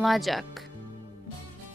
Mlađak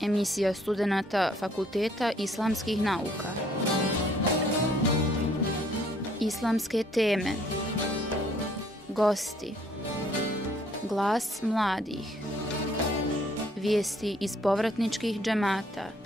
Emisija studenta Fakulteta islamskih nauka. Islamske teme. Gosti. Glas mladih. Vijesti iz povratničkih džemata.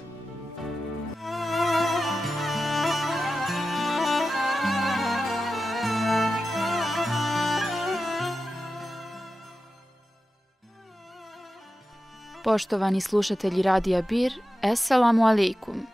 Poštovani slušatelji Radija Bir, Esselamu alaikum.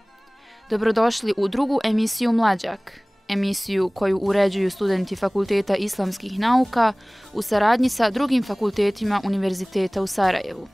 Dobrodošli u drugu emisiju Mlađak, emisiju koju uređuju studenti Fakulteta islamskih nauka u saradnji sa drugim fakultetima Univerziteta u Sarajevu.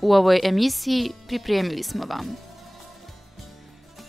U ovoj emisiji pripremili smo vam.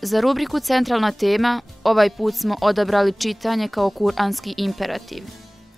Za rubriku Centralna tema ovaj put smo odabrali čitanje kao kuranski imperativ.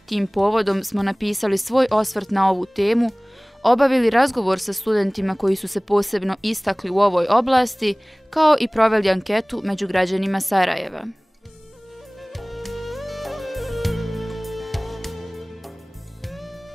Tim povodom smo napisali svoj osvrt na ovu temu – obavili razgovor sa studentima koji su se posebno istakli u ovoj oblasti, kao i proveli anketu među građanima Sarajeva.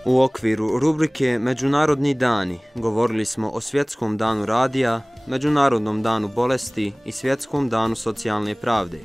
U okviru rubrike Međunarodni dani govorili smo o Svjetskom danu radija, Međunarodnom danu bolesti i Svjetskom danu socijalne pravde.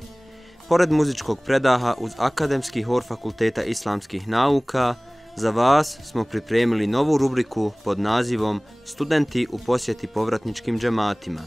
Pored muzičkog predaha uz Akademski hor Fakulteta islamskih nauka, Za vas smo pripremili novu rubriku pod nazivom Studenti u posjeti povratničkim džematima,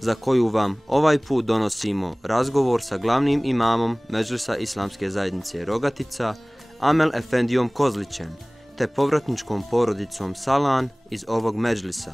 za koju vam ovaj put donosimo razgovor sa glavnim imamom Međusa Islamske zajednice Rogatica, Amel Efendijom Kozlićem, te povratničkom porodicom Salan iz ovog Međlisa.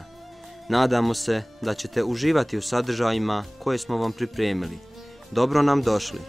Nadamo se da ćete uživati u sadržajima koje smo vam pripremili. Dobro nam došli!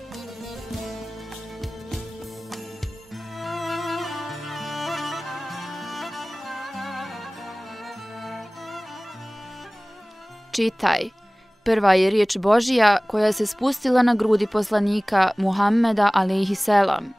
Čitaj. Prva je riječ Božija koja se spustila na grudi poslanika Muhammeda alaihi selam.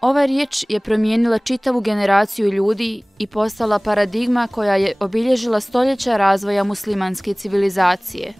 Ova riječ je promijenila čitavu generaciju ljudi i postala paradigma koja je obilježila stoljeća razvoja muslimanske civilizacije.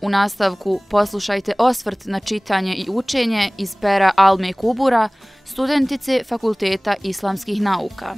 U nastavku poslušajte osvrt na čitanje i učenje iz pera Alme Kubura, studentice Fakulteta islamskih nauka.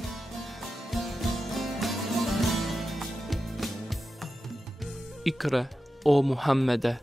Ikre, o Muhammede.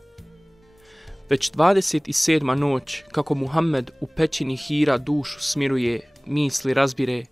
Već 27. noć, kako Muhammed u pećini hira dušu smiruje, misli razbire,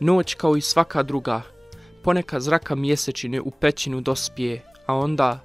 noć kao i svaka druga, poneka zraka mjesečine u pećinu dospije, a onda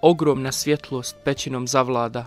ogromna svjetlost pećinom zavlada.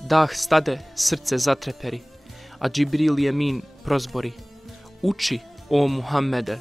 Dah stade, srce zatreperi, a Džibril je min prozbori. Uči, o Muhammede,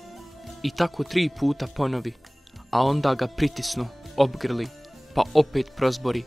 i tako tri puta ponovi, a onda ga pritisnu obgrli, pa opet prozbori,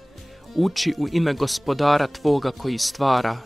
uči u ime gospodara tvoga koji stvara.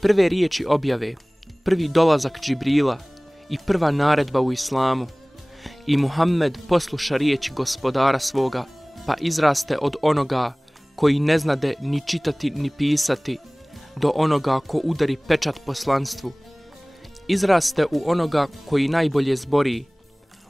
Prve riječi objave, prvi dolazak Džibrila i prva naredba u islamu. I Muhammed posluša riječi gospodara svoga, pa izraste od onoga koji ne znade ni čitati ni pisati, do onoga ko udari pečat poslanstvu. Izraste u onoga koji najbolje zbori,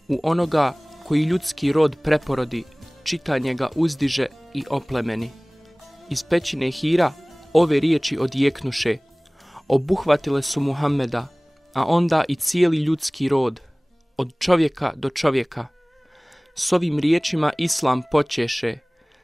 u onoga koji ljudski rod preporodi, čitanje ga uzdiže i oplemeni. Iz pećine Hira ove riječi odjeknuše, obuhvatile su Muhammeda, a onda i cijeli ljudski rod, od čovjeka do čovjeka. S ovim riječima Islam počeše,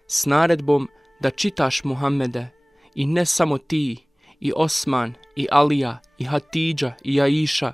s naredbom da čitaš Muhammede, i ne samo ti, i Osman, i Alija, i Hatidža, i Aisha,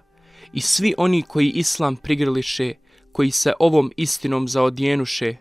i svi oni koji Islam prigrliše, koji se ovom istinom zaodjenuše,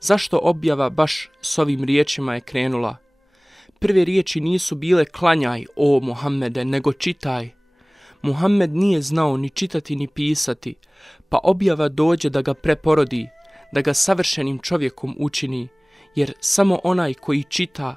Zašto objava baš s ovim riječima je krenula? Prve riječi nisu bile klanjaj, o Muhammede, nego čitaj. Muhammed nije znao ni čitati ni pisati, pa objava dođe da ga preporodi, da ga savršenim čovjekom učini, jer samo onaj koji čita,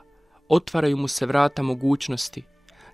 otvaraju mu se vrata mogućnosti,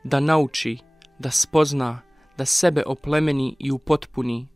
da nauči, da spozna, da sebe oplemeni i upotpuni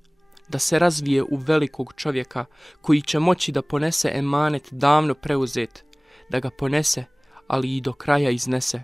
da se razvije u velikog čovjeka koji će moći da ponese emanet davno preuzet, da ga ponese, ali i do kraja iznese.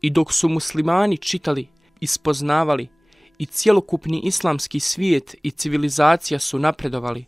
I dok su muslimani čitali, ispoznavali i cjelokupni islamski svijet i civilizacija su napredovali,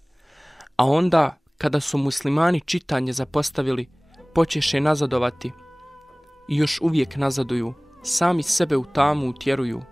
a onda kada su muslimani čitanje zapostavili, počeše nazadovati i još uvijek nazaduju, sami sebe u tamu utjeruju.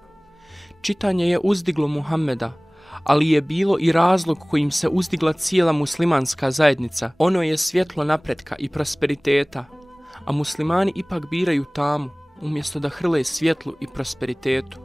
Čitanje je uzdiglo Muhammeda, ali je bilo i razlog kojim se uzdigla cijela muslimanska zajednica. Ono je svjetlo napretka i prosperiteta, a muslimani ipak biraju tamu, umjesto da hrle svjetlu i prosperitetu.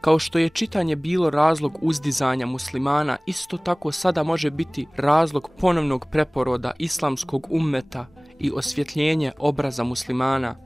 Kao što je čitanje bilo razlog uzdizanja muslimana, isto tako sada može biti razlog ponovnog preporoda islamskog ummeta i osvjetljenje obraza muslimana.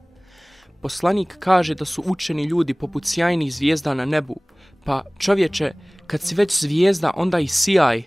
Poslanik kaže da su učeni ljudi poput sjajnih zvijezda na nebu, pa čovječe, kad si već zvijezda, onda i sijaj,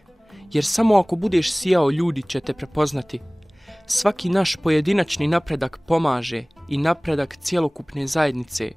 jer samo ako budeš sijao, ljudi će te prepoznati. Svaki naš pojedinačni napredak pomaže i napredak cjelokupne zajednice.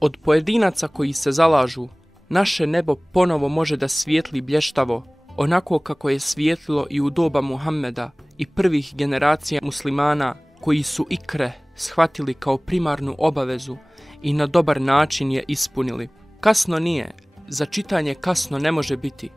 Od pojedinaca koji se zalažu, naše nebo ponovo može da svijetli blještavo, onako kako je svijetlilo i u doba Muhammeda i prvih generacija muslimana koji su ikre shvatili kao primarnu obavezu i na dobar način je ispunili. Kasno nije, za čitanje kasno ne može biti.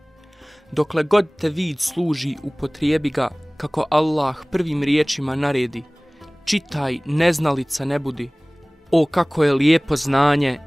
Dokle god te vid služi, upotrijebi ga kako Allah prvim riječima naredi. Čitaj, neznalica ne budi. O, kako je lijepo znanje,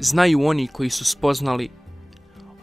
znaju oni koji su spoznali.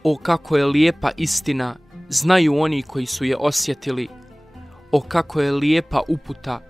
O, kako je lijepa istina, znaju oni koji su je osjetili. O, kako je lijepa uputa,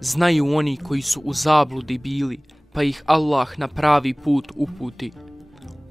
znaju oni koji su u zabludi bili, pa ih Allah na pravi put uputi.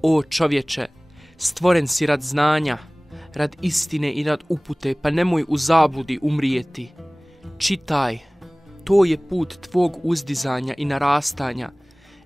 O, čovječe, stvoren si rad znanja, rad istine i rad upute, pa nemoj u zabludi umrijeti. Čitaj, to je put tvog uzdizanja i narastanja.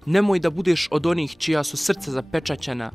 Nemoj da budeš od onih čija su srca zapečaćena,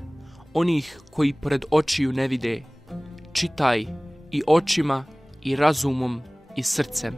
onih koji pored očiju ne vide. Čitaj i očima i razumom i srcem.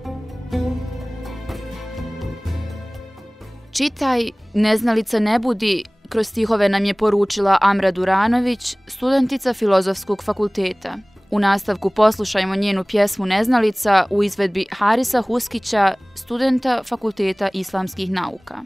Čitaj, neznalica ne budi, kroz stihove nam je poručila Amra Duranović, studentica Filozofskog fakulteta. U nastavku poslušajmo njenu pjesmu Neznalica u izvedbi Harisa Huskića, studenta Fakulteta islamskih nauka.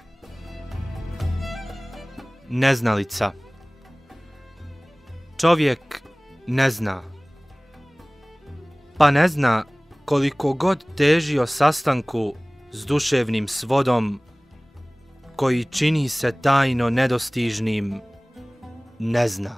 Neznalica Čovjek ne zna. Pa ne zna koliko god težio sastanku s duševnim svodom koji čini se tajno nedostižnim, ne zna.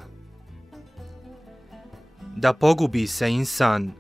Da pogubi se insan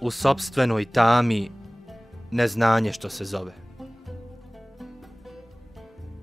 u sobstvenoj tami neznanje što se zove.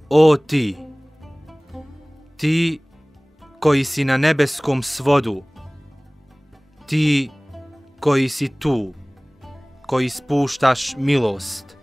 O ti, ti koji si na nebeskom svodu, ti koji si tu, koji spuštaš milost,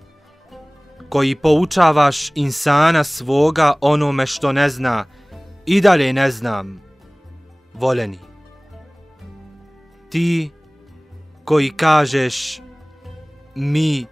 koji poučavaš insana svoga onome što ne zna i dalje ne znam, voleni. Ti koji kažeš mi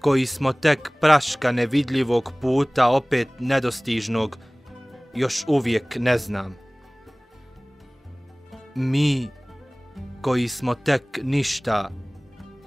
koji smo tek praška nevidljivog puta opet nedostižnog, još uvijek ne znam. Mi koji smo tek ništa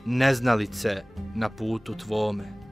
neznalice na putu tvome.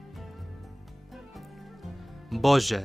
Bože,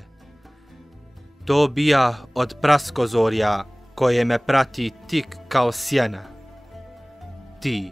to bija od praskozorja koje me prati tik kao sjena. Ti,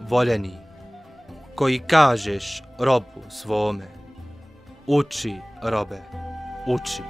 voljeni, koji kažeš robu svome, uči, robe, uči.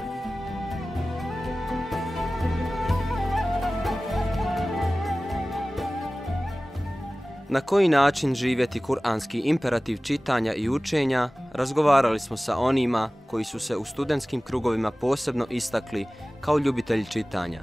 Na koji način živjeti kuranski imperativ čitanja i učenja, razgovarali smo sa onima koji su se u studentskim krugovima posebno istakli kao ljubitelji čitanja.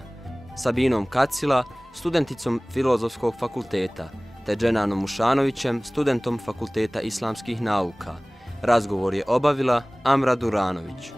Sabinom Kacila, studenticom Filozofskog fakulteta, te Dženanom Mušanovićem, studentom Fakulteta islamskih nauka. Razgovor je obavila Amra Duranović.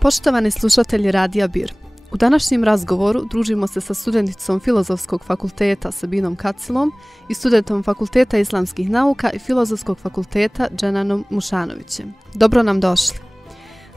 Poštovani slušatelji Radija Bir, U današnjem razgovoru družimo se sa studenticom Filozofskog fakulteta Sabinom Kacilom i studentom Fakulteta islamskih nauka i Filozofskog fakulteta Dženanom Mušanovićem. Dobro nam došli.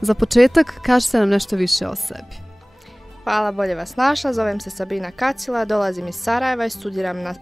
Za početak, kažete nam nešto više o sebi. Hvala, bolje vas našla. Zovem se Sabina Kacila, dolazim iz Sarajeva i studiram na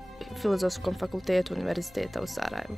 Filozofskom fakultetu Univerziteta u Sarajevu.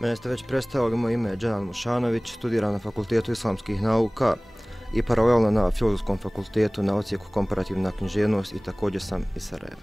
Mene ste već predstavili, moje ime je Dženan Mušanović, studiram na Fakultetu islamskih nauka i paralelno na Filozofskom fakultetu na ocijeku komparativna književnost i također sam iz Sarajeva.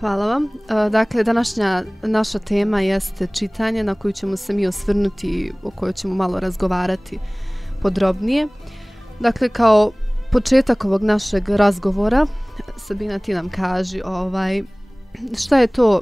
Hvala vam. E, dakle, današnja naša tema jeste čitanje na koju ćemo se mi osvrnuti i o kojoj ćemo malo razgovarati podrobnije. Dakle, kao početak ovog našeg razgovora, Sabina ti nam kaži ovaj, šta je to,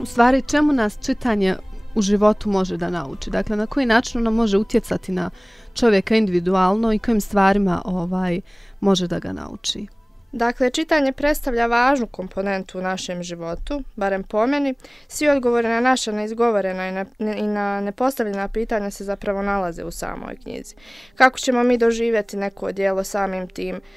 u stvari čemu nas čitanje u životu može da nauči? Dakle, na koji način ona može utjecati na čovjeka individualno i kojim stvarima ovaj može da ga nauči? Dakle, čitanje predstavlja važnu komponentu u našem životu, barem po meni. Svi odgovore na naša neizgovorena i na, i na nepostavljena pitanja se zapravo nalaze u samoj knjizi. Kako ćemo mi doživjeti neko dijelo samim tim,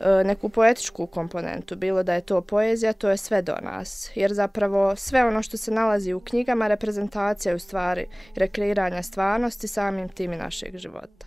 e, neku poetičku komponentu, bilo da je to poezija, to je sve do nas. Jer zapravo sve ono što se nalazi u knjigama, reprezentacija u stvari rekreiranja stvarnosti samim tim i našeg života.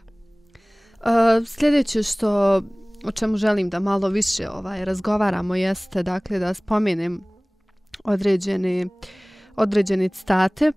Uh, sljedeće što o čemu želim da malo više ovaj razgovaramo jeste dakle da spomenem određene određene citate.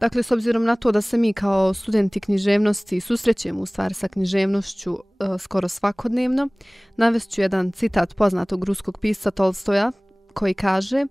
Dakle, s obzirom na to da se mi kao studenti književnosti susrećemo u stvari sa književnošću e, skoro svakodnevno, navešću jedan citat poznatog ruskog pisa Tolstoja koji kaže e,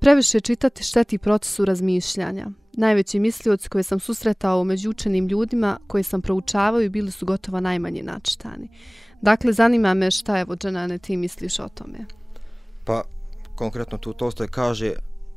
Previše čitati šteti procesu razmišljanja. Najveći mislioci koje sam susretao među učenim ljudima koje sam proučavao i bili su gotovo najmanje načitani. Dakle, zanima me šta je Vođanane ti misliš o tome? Pa, konkretno tu Tolstoj kaže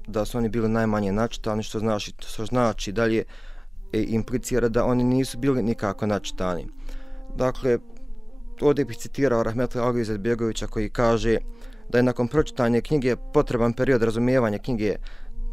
da su oni bili najmanje načitani, što znači, što znači dalje e, implicira da oni nisu bili nikako načitani. Dakle, ovdje bih citirao Rahmetli Algiza Begovića koji kaže da je nakon pročitanja knjige potreban period razumijevanja knjige.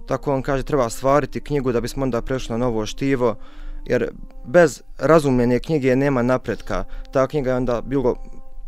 Tako on kaže treba stvariti knjigu da bismo onda prešli na novo štivo, jer bez razumljene knjige nema napretka. Ta knjiga je onda bilo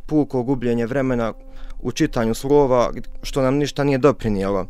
puko gubljenje vremena u čitanju slova, što nam ništa nije doprinijelo.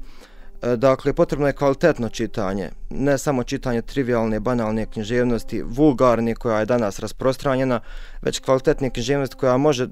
E, dakle, potrebno je kvalitetno čitanje, ne samo čitanje trivialne, banalne književnosti, vulgarne koja je danas rasprostranjena, već kvalitetne književnosti koja može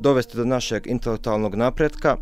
dovesti do našeg intelektualnog napretka,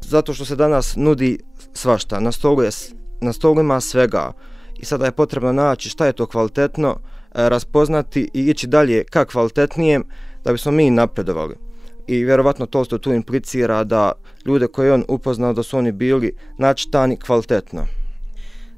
zato što se danas nudi svašta, na stolu, je, na stolu ima svega, i sada je potrebno naći šta je to kvalitetno, e, raspoznati i ići dalje ka kvalitetnijem da bismo mi napredovali. I vjerovatno to što tu implicira da ljude koje on upoznao da su oni bili načitani kvalitetno.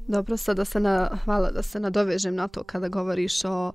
Dobro, sada se na, hvala da se nadovežem na to kada govoriš o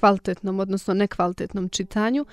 kvalitetnom, odnosno nekvalitetnom čitanju.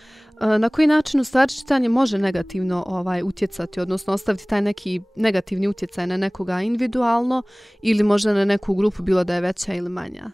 E, na koji način u stvari čitanje može negativno ovaj utjecati, odnosno ostaviti taj neki negativni utjecaj na nekoga individualno ili možda na neku grupu, bilo da je veća ili manja?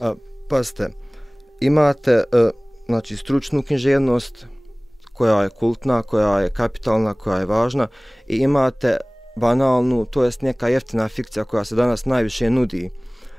A, pa ste, imate a, znači, stručnu književnost koja je kultna, koja je kapitalna, koja je važna i imate banalnu, to jest neka jeftina fikcija koja se danas najviše nudi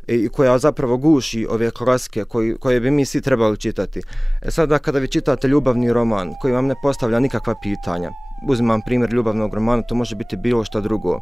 i koja zapravo guši ove klaske koji, koje bi mi svi trebali čitati. E sada kada vi čitate ljubavni roman koji vam ne postavlja nikakva pitanja, uzimam primjer ljubavnog romana, to može biti bilo što drugo.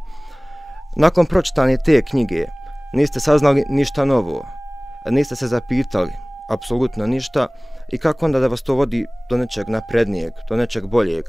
Nakon pročitanje te knjige niste saznali ništa novo, niste se zapitali apsolutno ništa i kako onda da vas to vodi do nečeg naprednijeg, do nečeg boljeg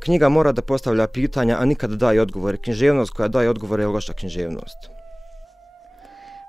knjiga mora da postavlja pitanja, a nikada daje odgovore. Književnost koja daje odgovore je loša književnost.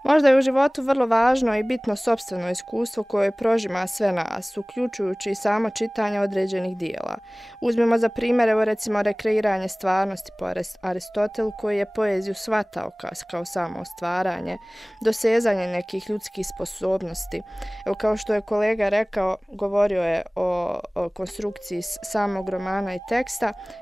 Možda je u životu vrlo važno i bitno sobstveno iskustvo koje prožima sve nas, uključujući i samo čitanje određenih dijela. Uzmemo za primjer, evo recimo, rekreiranje stvarnosti po Aristotelu, koji je poeziju svatao kao, kao samo stvaranje, dosezanje nekih ljudskih sposobnosti. Evo, kao što je kolega rekao, govorio je o, o konstrukciji samog romana i teksta.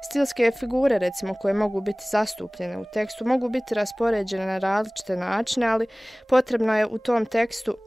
Stilske figure, recimo, koje mogu biti zastupljene u tekstu, mogu biti raspoređene na različite načine, ali potrebno je u tom tekstu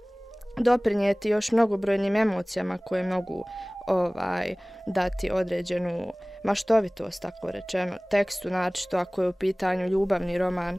doprinijeti još mnogobrojnim emocijama koje mogu ovaj dati određenu maštovitost, tako rečeno, tekstu, znači to ako je u pitanju ljubavni roman,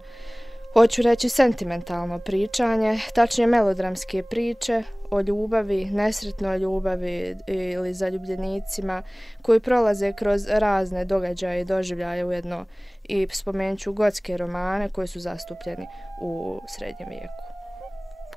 hoću reći sentimentalno pričanje, tačnije melodramske priče o ljubavi, nesretnoj ljubavi ili zaljubljenicima koji prolaze kroz razne događaje i doživljaje ujedno i spomenut ću gotske romane koji su zastupljeni u srednjem vijeku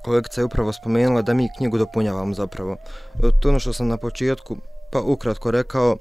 kolegica je upravo spomenula da mi knjigu dopunjavamo zapravo. E, to ono što sam na početku pa ukratko rekao,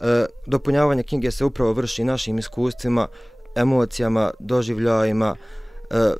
e, dopunjavanje knjige se upravo vrši našim iskustvima, emocijama, doživljajima, e, E,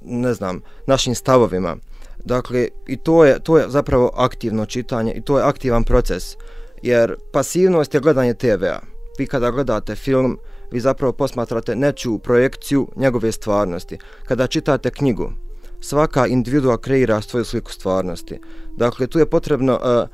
ne znam, našim stavovima. Dakle, i to je, to je zapravo aktivno čitanje i to je aktivan proces. Jer pasivnost je gledanje TV-a. Vi kada gledate film, vi zapravo posmatrate neću projekciju njegove stvarnosti. Kada čitate knjigu, svaka individua kreira svoju sliku stvarnosti. Dakle, tu je potrebno uh,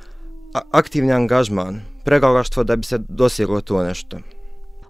aktivni angažman, pregalaštvo da bi se dosjeglo to nešto.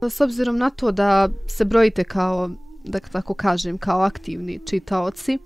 S obzirom na to da se brojite kao, da tako kažem, kao aktivni čitaoci,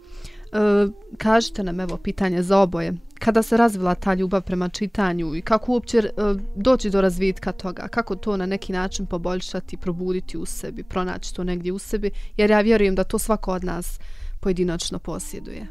E, kažite nam evo pitanje za oboje. Kada se razvila ta ljubav prema čitanju i kako uopće e, doći do razvitka toga? Kako to na neki način poboljšati, probuditi u sebi, pronaći to negdje u sebi? Jer ja vjerujem da to svako od nas pojedinačno posjeduje.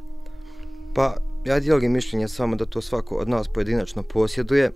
Pa, ja dijelim mišljenje samo da to svako od nas pojedinačno posjeduje.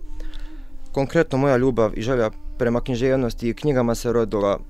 Konkretno moja ljubav i želja prema književnosti i knjigama se rodila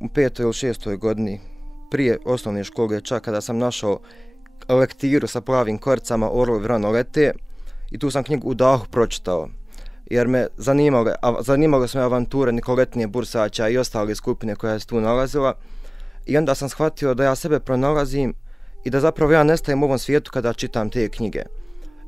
u petoj ili šestoj godini prije osnovne škole, čak kada sam našao lektiru sa plavim korcama Orlovi rano lete i tu sam knjigu u dahu pročitao jer me zanimale, zanimale su me avanture Nikoletnije Bursaća i ostale skupine koja se tu nalazila i onda sam shvatio da ja sebe pronalazim i da zapravo ja nestajem u ovom svijetu kada čitam te knjige.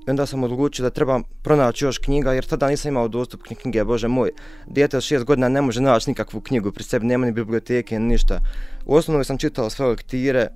I onda sam odlučio da trebam pronaći još knjiga, jer tada nisam imao dostup knjige, bože moj. Dijete od šest godina ne može naći nikakvu knjigu pri sebi, nema ni biblioteke, ni ništa. U osnovnoj sam čitao sve lektire,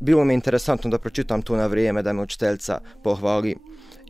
bilo mi interesantno da pročitam to na vrijeme, da me učiteljica pohvali.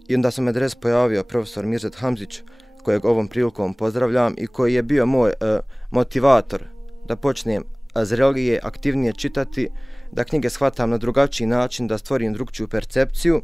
I onda sam adres pojavio profesor Mirzet Hamzić, kojeg ovom prilikom pozdravljam i koji je bio moj uh, motivator da počnem zrelije, aktivnije čitati, da knjige shvatam na drugačiji način, da stvorim drugčiju percepciju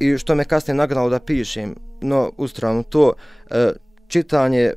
i što me kasnije nagnalo da pišem. No, u stranu to, e, čitanje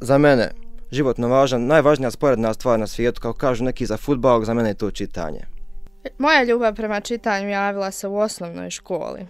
za mene životno važan, najvažnija sporedna stvar na svijetu, kao kažu neki za futbal, za mene je to čitanje. Moja ljubav prema čitanju javila se u osnovnoj školi.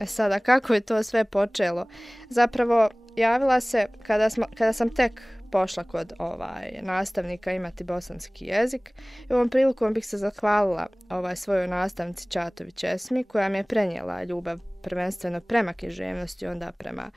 E sada, kako je to sve počelo? Zapravo, javila se kada, smo, kada sam tek pošla kod ovaj nastavnika imati bosanski jezik. I ovom prilikom bih se zahvalila ovaj svojoj nastavnici Čatović Esmi koja mi je prenijela ljubav prvenstveno prema književnosti onda prema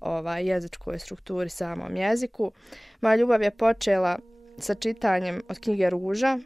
ovaj jezičkoj strukturi samom jeziku. Moja ljubav je počela sa čitanjem od knjige Ruža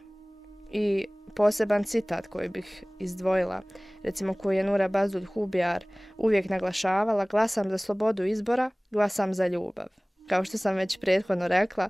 i poseban citat koji bih izdvojila, recimo koji je Nura Bazulj Hubijar uvijek naglašavala, glasam za slobodu izbora, glasam za ljubav. Kao što sam već prethodno rekla,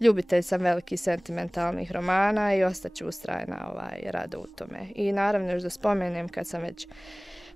ljubitelj sam veliki sentimentalnih romana i ostaću ustrajna ovaj, rado u tome. I naravno još da spomenem kad sam već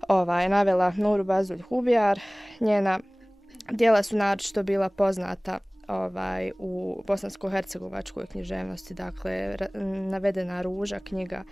ovaj, navela Nuru Bazulj Hubijar, njena dijela su naročito bila poznata ovaj u bosansko-hercegovačkoj književnosti, dakle navedena ruža knjiga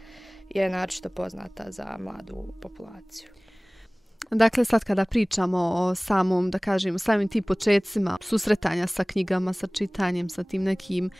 je naročito poznata za mladu populaciju. Dakle, sad kada pričamo o samom, da kažem, samim tim početcima susretanja sa knjigama, sa čitanjem, sa tim nekim e,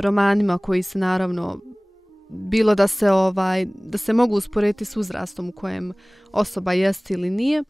romanima koji se naravno bilo da se ovaj da se mogu usporediti s uzrastom u kojem osoba jeste ili nije. E,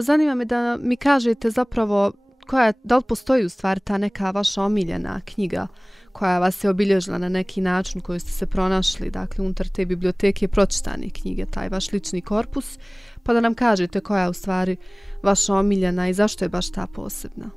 zanima me da mi kažete zapravo koja, da li postoji u stvari ta neka vaša omiljena knjiga koja vas je obilježila na neki način koju ste se pronašli, dakle, unutar te biblioteke pročitane knjige, taj vaš lični korpus, pa da nam kažete koja je u stvari vaša omiljena i zašto je baš ta posebna?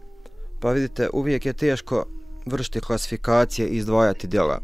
Pa vidite, uvijek je teško vršiti klasifikacije i izdvajati djela.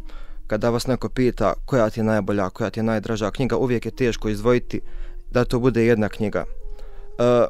Kada vas neko pita koja ti je najbolja, koja ti je najdraža knjiga, uvijek je teško izdvojiti da to bude jedna knjiga. E,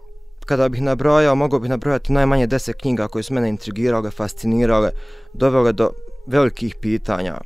kada bih nabrojao, mogao bih nabrojati najmanje deset knjiga koje su mene intrigirale, fascinirale, dovele do velikih pitanja.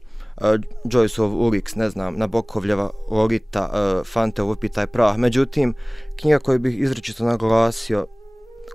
E, uh, Joyceov Ulix, ne znam, Nabokovljeva Lolita, uh, Fante Upitaj prah. Međutim, knjiga koju bih izrečito naglasio,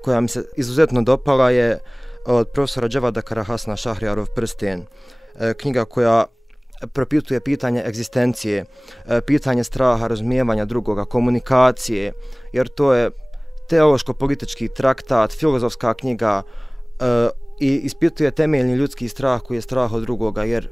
koja mi se izuzetno dopala je e, od profesora Džavada Karahasna Šahrijarov prsten. Knjiga koja propituje pitanje egzistencije, uh, pitanje straha, razumijevanja drugoga, komunikacije, jer to je teološko-politički traktat, filozofska knjiga e, i ispituje temeljni ljudski strah koji je strah od drugoga, jer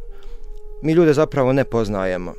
mi ljude zapravo ne poznajemo.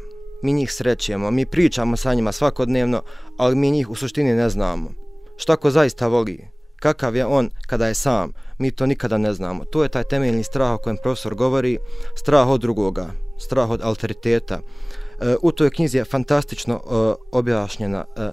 Mi njih srećemo, mi pričamo sa njima svakodnevno, ali mi njih u suštini ne znamo. Šta ko zaista voli? Kakav je on kada je sam? Mi to nikada ne znamo. To je taj temeljni strah o kojem profesor govori, strah od drugoga, strah od alteriteta. E, u toj knjizi je fantastično e, objašnjena e,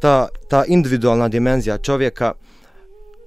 ta, ta individualna dimenzija čovjeka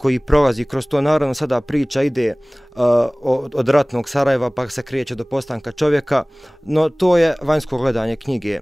koji prolazi kroz to, naravno sada priča ide uh, od, od ratnog Sarajeva pa se kreće do postanka čovjeka, no to je vanjsko gledanje knjige.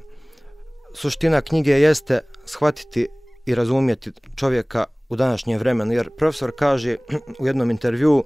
Suština knjige jeste shvatiti i razumjeti čovjeka u današnjem vremenu, jer profesor kaže u jednom intervju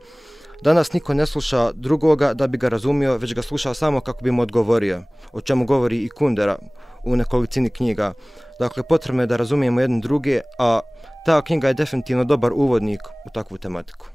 danas niko ne sluša drugoga da bi ga razumio, već ga sluša samo kako bi mu odgovorio, o čemu govori i Kundera u nekolicini knjiga. Dakle, potrebno je da razumijemo jedne druge, a ta knjiga je definitivno dobar uvodnik u takvu tematiku.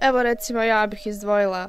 Evo recimo ja bih izdvojila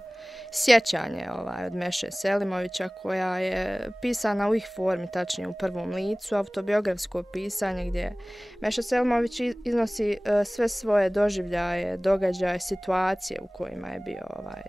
sjećanje ovaj, od Meše Selimovića koja je pisana u ih formi, tačnije u prvom licu, autobiografsko pisanje gdje Meša Selimović iznosi uh, sve svoje doživljaje, događaje, situacije u kojima je bio ovaj,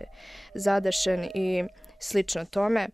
zadešen i slično tome.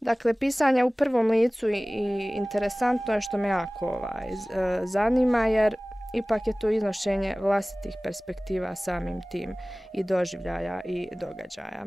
Dakle, pisanje u prvom licu i, i interesantno je što me jako ovaj, e, zanima jer ipak je to iznošenje vlastitih perspektiva samim tim i doživljaja i događaja.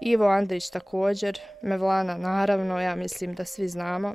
Ivo Andrić također, Mevlana naravno, ja mislim da svi znamo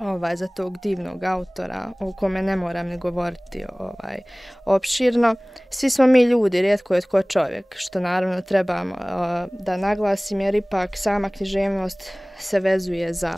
ovaj za tog divnog autora o kome ne moram ni govoriti ovaj opširno. Svi smo mi ljudi, rijetko je tko čovjek, što naravno trebamo uh, da naglasim jer ipak sama književnost se vezuje za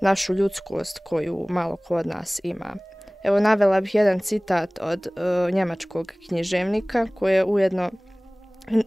našu ljudskost koju malo ko od nas ima. Evo navela bih jedan citat od uh, njemačkog književnika koji je ujedno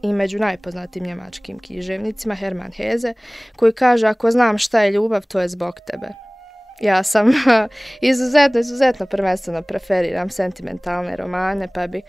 i među najpoznatim njemačkim književnicima Herman Heze koji kaže ako znam šta je ljubav to je zbog tebe. Ja sam izuzetno, izuzetno prvenstveno preferiram sentimentalne romane pa bi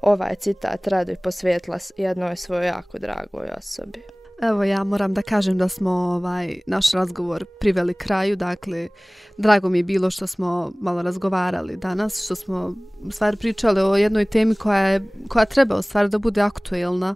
ovaj citat rado i posvetila jednoj svojoj jako dragoj osobi. Evo ja moram da kažem da smo ovaj naš razgovor priveli kraju, dakle drago mi je bilo što smo malo razgovarali danas, što smo stvar pričali o jednoj temi koja je koja treba u stvari da bude aktuelna.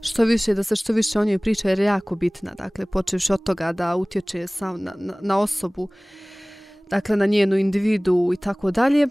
Što više da se što više o njoj priča jer je jako bitna, dakle počevši od toga da utječe sam na, na, na osobu, dakle na njenu individu i tako dalje. E,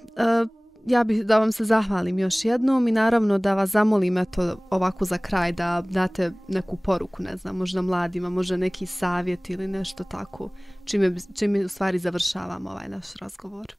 Ja bih da vam se zahvalim još jednom i naravno da vas zamolim eto ovako za kraj da date neku poruku, ne znam, možda mladima, možda neki savjet ili nešto tako, čime, čime u stvari završavamo ovaj naš razgovor.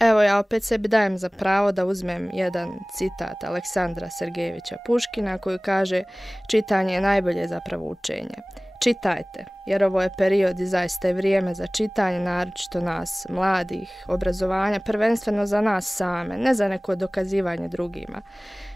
Evo ja opet sebi dajem za pravo da uzmem jedan citat Aleksandra Sergejevića Puškina koji kaže čitanje je najbolje zapravo učenje. Čitajte, jer ovo je period i zaista je vrijeme za čitanje, naročito nas, mladih, obrazovanja, prvenstveno za nas same, ne za neko dokazivanje drugima.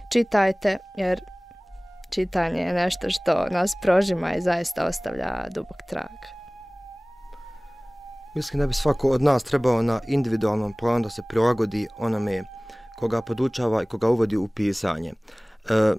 Čitajte, jer čitanje je nešto što nas prožima i zaista ostavlja dubok trag. Mislim da bi svako od nas trebao na individualnom planu da se prilagodi onome koga podučava i koga uvodi u pisanje. E,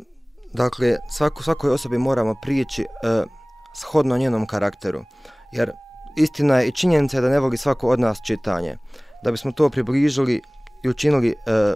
dakle, svako, svakoj osobi moramo prijeći e, shodno njenom karakteru. Jer istina je i činjenica je da ne voli svako od nas čitanje. Da bismo to približili i učinili e,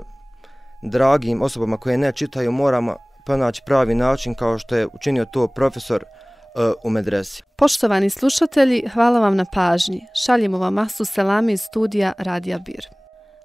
dragim osobama koje ne čitaju, moramo pronaći pravi način kao što je učinio to profesor e, u medresi. Poštovani slušatelji, hvala vam na pažnji. Šaljemo vam masu selami iz studija Radija Bir.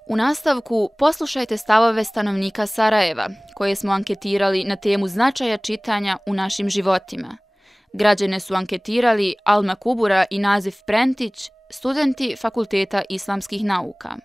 U nastavku poslušajte stavove stanovnika Sarajeva, koje smo anketirali na temu značaja čitanja u našim životima – Građane su anketirali Alma Kubura i Nazif Prentić, studenti Fakulteta islamskih nauka.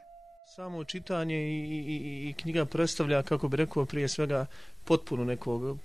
Samo čitanje i, i, i knjiga predstavlja, kako bi rekao, prije svega potpuno nekog,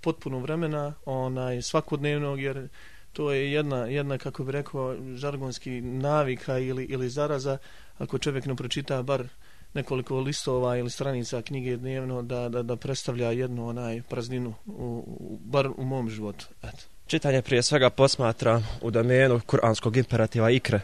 potpuno vremena, onaj, svakodnevnog, jer to je jedna, jedna kako bi rekao, žargonski navika ili, ili zaraza, ako čovjek ne pročita bar nekoliko listova ili stranica knjige dnevno, da, da, da predstavlja jednu onaj prazninu, u, u, bar u mom životu. Eto. Čitanje prije svega posmatra u domenu kuranskog imperativa ikre.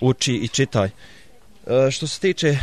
Uči i čitaj. E, što se tiče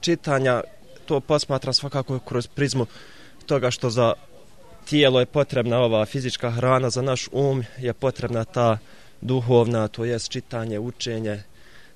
čitanja, to posmatram svakako kroz prizmu toga što za tijelo je potrebna ova fizička hrana, za naš um je potrebna ta duhovna, to jest čitanje, učenje,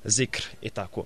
zikr i tako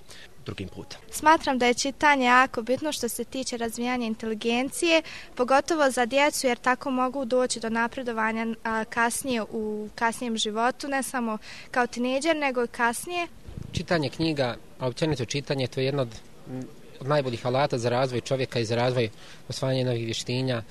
drugim putem. Smatram da je čitanje jako bitno što se tiče razvijanja inteligencije, pogotovo za djecu jer tako mogu doći do napredovanja kasnije u kasnijem životu, ne samo kao tineđer, nego i kasnije. Čitanje knjiga, a općenito čitanje, to je jedno od, od najboljih alata za razvoj čovjeka i za razvoj osvajanja novih vještinja,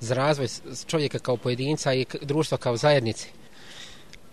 za razvoj čovjeka kao pojedinca i društva kao zajednice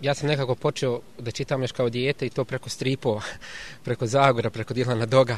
ja sam nekako počeo da čitam još kao dijete i to preko stripova, preko Zagora, preko Dilana Doga.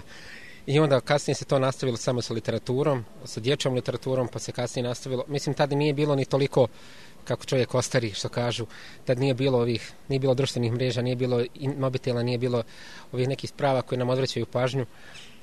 I onda kasnije se to nastavilo samo sa literaturom, sa dječjom literaturom, pa se kasnije nastavilo. Mislim, tada nije bilo ni toliko, kako čovjek ostari, što kažu, tad nije bilo ovih, nije bilo društvenih mreža, nije bilo mobitela, nije bilo ovih nekih sprava koje nam odvraćaju pažnju.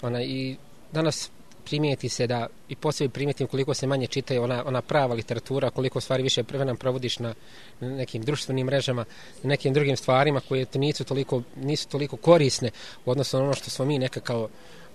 Ona, I danas primijeti se da i poslije primijetim koliko se manje čitaju ona, ona prava literatura, koliko stvari više vremena provodiš na, nekim društvenim mrežama, na nekim drugim stvarima koje nisu toliko, nisu toliko korisne u odnosu na ono što smo mi neka kao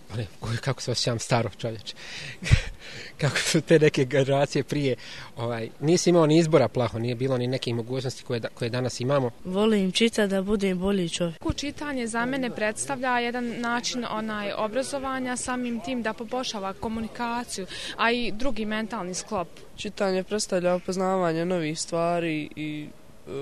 Pa ne, kako se osjećam staro čovječe. kako su te neke generacije prije. Ovaj, nisi imao ni izbora plaho, nije bilo ni nekih mogućnosti koje, da, koje danas imamo. Volim čitati da budem bolji čovjek. Čitanje za mene predstavlja jedan način onaj obrazovanja samim tim da poboljšava komunikaciju, a i drugi mentalni sklop. Čitanje predstavlja upoznavanje novih stvari i uh,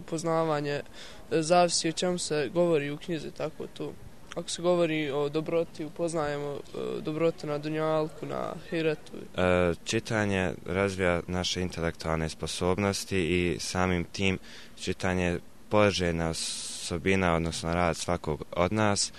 upoznavanje uh, zavisi o čemu se govori u knjizi, tako tu ako se govori o dobroti, upoznajemo e, dobrotu na Dunjalku, na Hiretu. E, čitanje razvija naše intelektualne sposobnosti i samim tim čitanje poželjna osobina, odnosno rad svakog od nas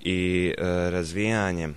i e, razvijanjem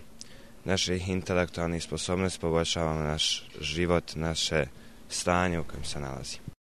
naših intelektualnih sposobnosti poboljšavamo naš život, naše stanje u kojem se nalazimo.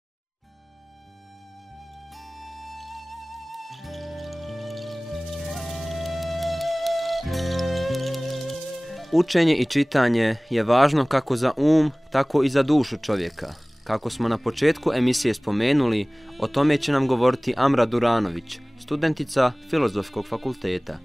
Učenje i čitanje je važno kako za um, tako i za dušu čovjeka. Kako smo na početku emisije spomenuli, o tome će nam govoriti Amra Duranović, studentica Filozofskog fakulteta.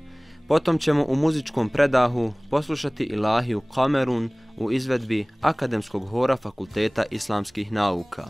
Potom ćemo u muzičkom predahu poslušati Ilahiju Kamerun u izvedbi Akademskog hora Fakulteta Islamskih nauka.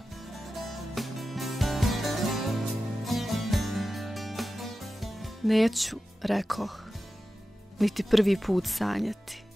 Neću, rekoh, niti prvi put sanjati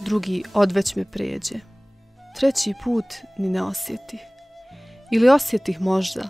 drugi odveć me pređe. Treći put ni ne osjeti. Ili osjetih možda.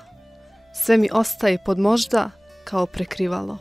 Sve mi ostaje pod možda kao prekrivalo.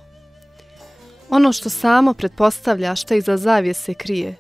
Ono što samo pretpostavlja šta iza zavije se krije.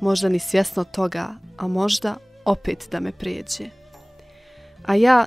Možda ni svjesno toga, a možda opet da me pređe. A ja,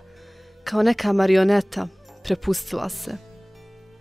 kao neka marioneta, prepustila se.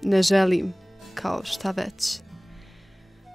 Ne želim, kao šta već.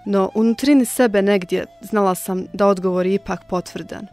No, unutrini sebe negdje znala sam da odgovor je ipak potvrdan,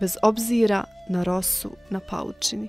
bez obzira na rosu na paučini,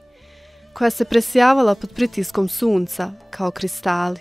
koja se presjavala pod pritiskom sunca kao kristali.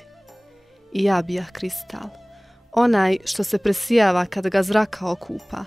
I ja bijah kristal. Onaj što se presijava kada ga zraka okupa,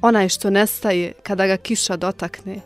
onaj što nestaje kada ga kiša dotakne,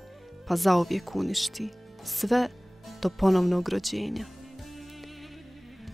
pa zaovijek uništi. Sve do ponovnog rođenja.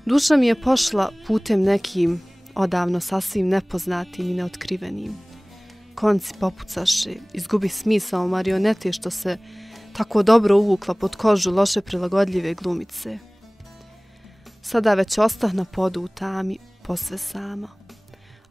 Duša mi je pošla putem nekim odavno sasvim nepoznatim i neotkrivenim. Konci popucaše, izgubi smisao marionete što se tako dobro uvukla pod kožu loše prilagodljive glumice. Sada već ostah na podu u tami, posve sama.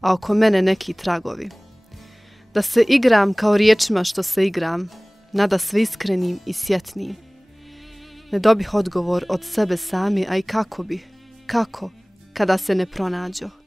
A oko mene neki tragovi. Da se igram kao riječima što se igram, nada sve iskrenim i sjetnim. Ne dobih odgovor od sebe sami, a i kako bi, kako, kada se ne pronađo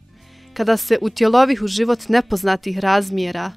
kada se utjelovih u život nepoznatih razmjera,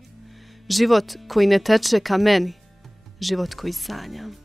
život koji ne teče ka meni, život koji sanjam.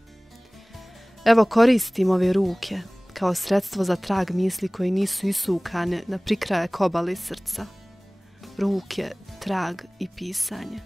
Evo koristim ove ruke kao sredstvo za trag misli koji nisu isukane na prikraje kobale srca. Ruke, trag i pisanje.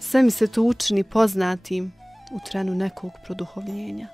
Sve mi se to učini poznatim u trenu nekog produhovljenja.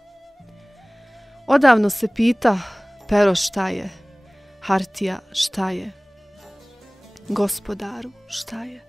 Odavno se pita pero šta je, hartija šta je, gospodaru, šta je?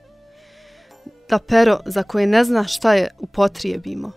Da pero za koje ne zna šta je upotrijebimo,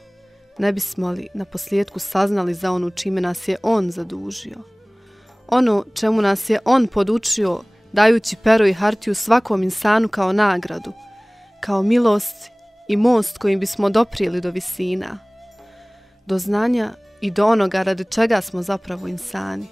ne bismo li na posljedku saznali za ono čime nas je on zadužio. Ono čemu nas je on podučio, dajući pero i hartiju svakom insanu kao nagradu, kao milost i most kojim bismo doprijeli do visina, do znanja i do onoga radi čega smo zapravo insani,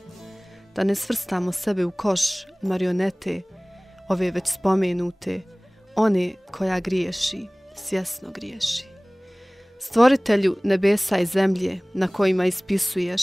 da ne svrstamo sebe u koš marionete, ove već spomenute, one koja griješi, svjesno griješi. Stvoritelju nebesa i zemlje na kojima ispisuješ,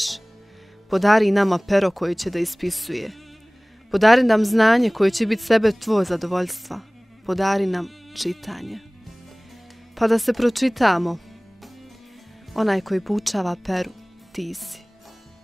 podari nama pero koje će da ispisuje. Podari nam znanje koje će biti sebe tvoje zadovoljstva. Podari nam čitanje. Pa da se pročitamo. Onaj koji poučava peru, ti si.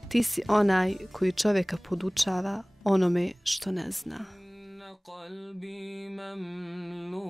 Ti si onaj koji čovjeka podučava onome što ne zna. قلبي مملوء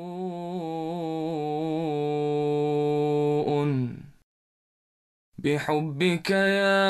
بحبك يا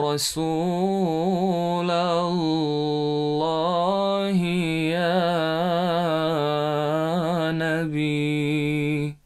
رسول الله يا نبي.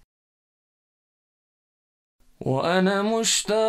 وأنا مشتاق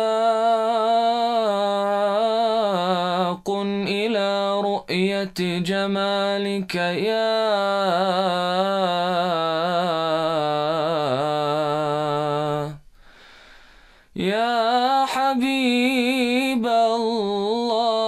جمالك يا يا حبيب الله.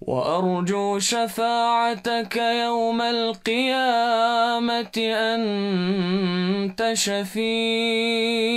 وأرجو شفاعتك يوم القيامة أنت شفيع.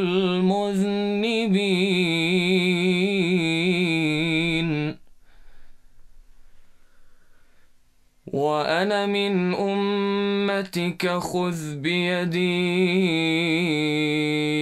المذنبين. وأنا من أمتك خذ بيدي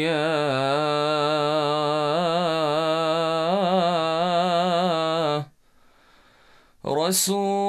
يا رسول.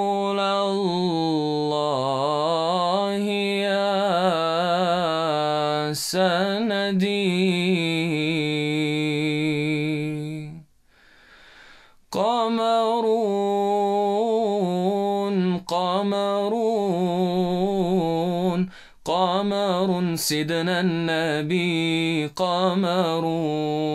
سيدنا النبي قمرون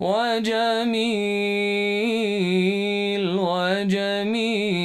وجميل وجميل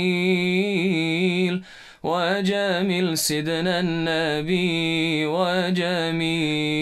وجميل سيدنا النبي وجميل.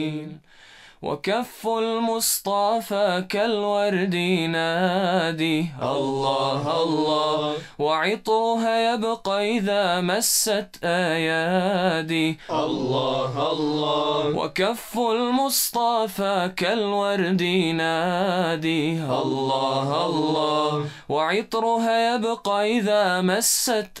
وكف المصطفى كالورد ينادي الله الله. وعطرها يبقى إذا مست أيادي. الله الله. وكف المصطفى كالورد ينادي الله الله. وعطرها يبقى إذا مست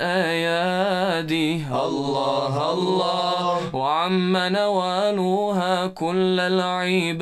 أيادي. الله الله. وعم نوالها كل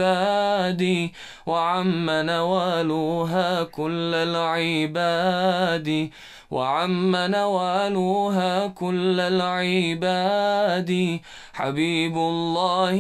العباد وعم نوالها كل العباد. وعم نوالها كل العباد. حبيب الله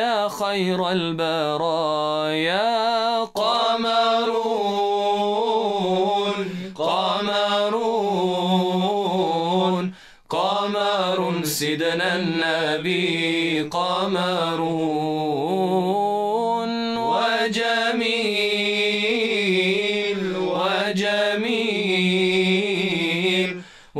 يا خير البرايا. قمرون قمرون قمر سيدنا النبي قمرون.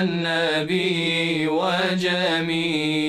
النبي وجميل.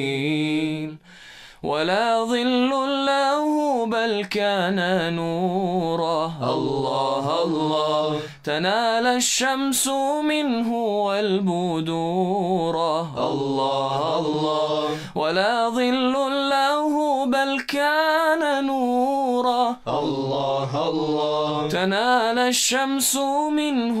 ولا ظل له بل كان نورا. الله الله. تنال الشمس منه والبدورا الله الله. ولا ظل له بل كان نورا الله الله. تنال الشمس منه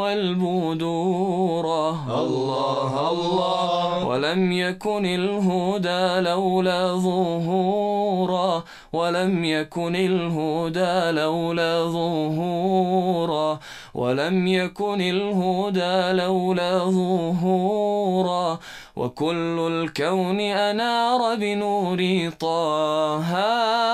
والبدورا الله الله. ولم يكن الهدى لولا ظهورا ولم يكن الهدى لولا ظهورا ولم يكن الهدى لولا ظهورا. وكل الكون أنار بنور طه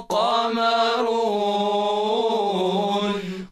قمرون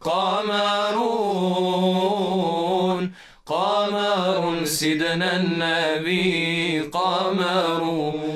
قمرون قمر سيدنا النبي قمرون.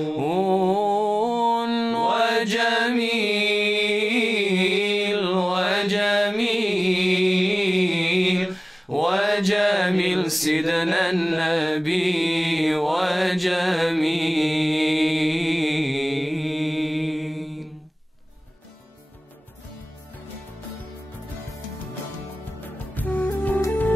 سيدنا النبي وجميل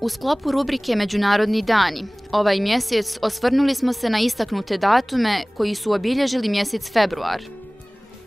U sklopu rubrike Međunarodni dani, ovaj mjesec osvrnuli smo se na istaknute datume koji su obilježili mjesec februar.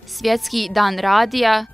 Svjetski dan radija,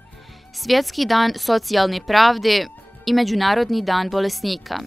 Svjetski dan socijalne pravde, i Međunarodni dan bolesnika.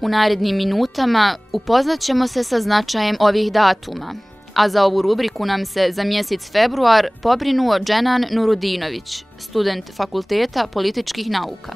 U narednim minutama upoznat ćemo se sa značajem ovih datuma, a za ovu rubriku nam se za mjesec februar pobrinuo Dženan Nurudinović, student Fakulteta političkih nauka.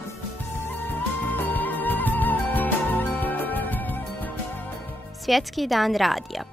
Svjetski dan radija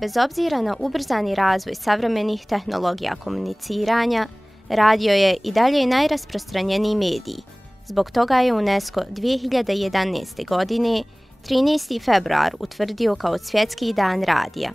Bez obzira na ubrzani razvoj savremenih tehnologija komuniciranja, radio je i dalje najrasprostranjeniji mediji. Zbog toga je UNESCO 2011. godine 13. februar utvrdio kao svjetski dan radija.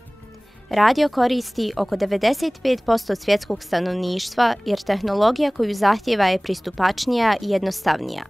Radio koristi oko 95% svjetskog stanovništva jer tehnologija koju zahtjeva je pristupačnija i jednostavnija,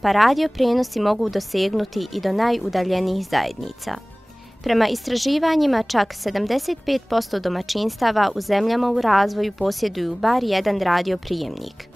pa radio prenosi mogu dosegnuti i do najudaljenijih zajednica. Prema istraživanjima, čak 75% domaćinstava u zemljama u razvoju posjeduju bar jedan radio prijemnik.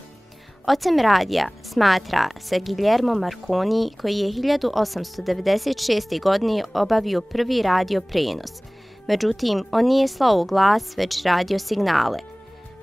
Ocem radija smatra se Guillermo Marconi koji je 1896. godine obavio prvi radio prenos. Međutim, on nije slao glas, već radio signale.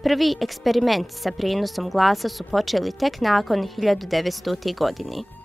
Prvi eksperimenti sa prenosom glasa su počeli tek nakon 1900. godine.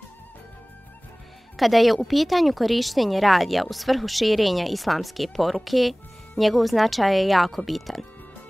Kada je u pitanju korištenje radija u svrhu širenja islamske poruke, njegov značaj je jako bitan.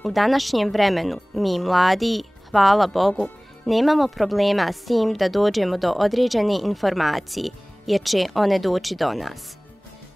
U današnjem vremenu mi mladi, hvala Bogu, nemamo problema s tim da dođemo do određene informacije, jer će one doći do nas.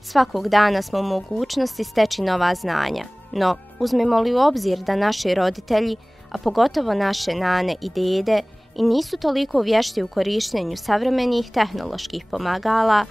Svakog dana smo u mogućnosti steći nova znanja, no uzmemo li u obzir da naši roditelji, a pogotovo naše nane i dede, i nisu toliko vješti u korištenju savremenih tehnoloških pomagala,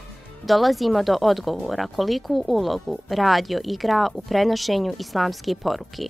dolazimo do odgovora koliku ulogu radio igra u prenošenju islamske poruke.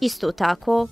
Isto tako,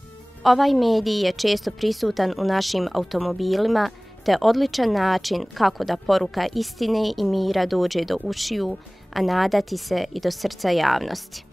ovaj medij je često prisutan u našim automobilima, te odličan način kako da poruka istine i mira dođe do ušiju, a nadati se i do srca javnosti.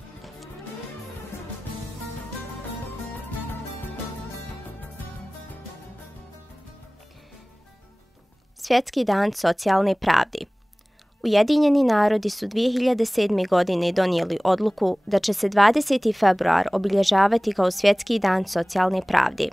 Svjetski dan socijalne pravde. Ujedinjeni narodi su 2007. godine donijeli odluku da će se 20. februar obilježavati kao Svjetski dan socijalne pravde.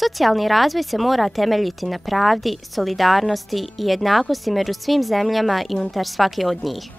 Socijalni razvoj se mora temeljiti na pravdi, solidarnosti i jednakosti među svim zemljama i unutar svake od njih.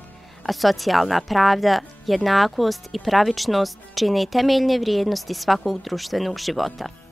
A socijalna pravda, jednakost i pravičnost čine temeljne vrijednosti svakog društvenog života.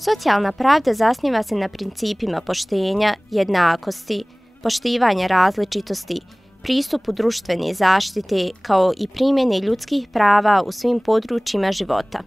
Socijalna pravda zasniva se na principima poštenja, jednakosti, poštivanja različitosti, pristupu društvene zaštite kao i primjene ljudskih prava u svim područjima života.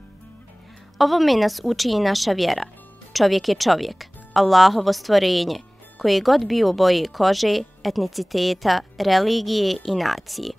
Ovome nas uči i naša vjera. Čovjek je čovjek, Allahovo stvorenje, koje god bio boje kože, etniciteta, religije i nacije.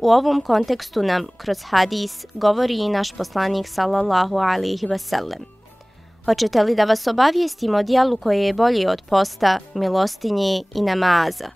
U ovom kontekstu nam kroz hadis govori i naš poslanik sallallahu alihi wasallam – Hoćete li da vas obavijestim o dijelu koje je bolje od posta, milostinje i namaza?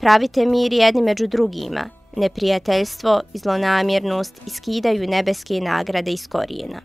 Pravite mir jedni među drugima, neprijateljstvo i zlonamjernost iskidaju nebeske nagrade iz korijena.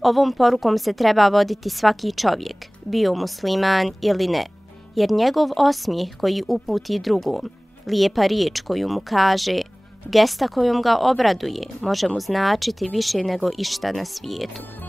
Ovom porukom se treba voditi svaki čovjek, bio musliman ili ne, jer njegov osmijeh koji uputi drugom, lijepa riječ koju mu kaže, gesta kojom ga obraduje, može mu značiti više nego išta na svijetu.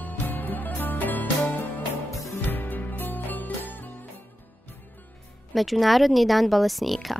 Međunarodni dan bolesnika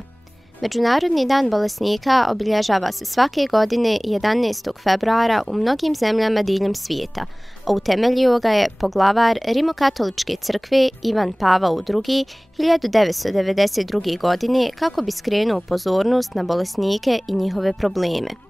Međunarodni dan bolesnika obilježava se svake godine 11. februara u mnogim zemljama diljem svijeta, a utemeljio ga je poglavar Rimokatoličke crkve Ivan Pavao II. 1992. godine kako bi skrenuo pozornost na bolesnike i njihove probleme.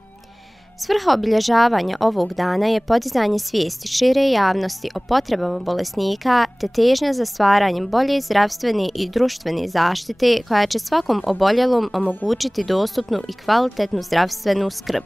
Svrha obilježavanja ovog dana je podizanje svijesti šire javnosti o potrebama bolesnika te težnja za stvaranjem bolje zdravstvene i društvene zaštite koja će svakom oboljelom omogućiti dostupnu i kvalitetnu zdravstvenu skrb.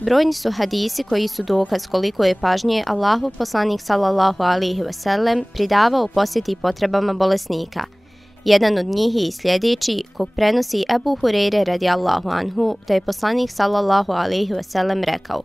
Brojni su hadisi koji su dokaz koliko je pažnje Allahu poslanik sallallahu alihi wasallam pridavao posjeti potrebama bolesnika – Jedan od njih je i sljedeći kog prenosi Ebu Hureyre radijallahu anhu, da je poslanik sallallahu alaihi wasallam rekao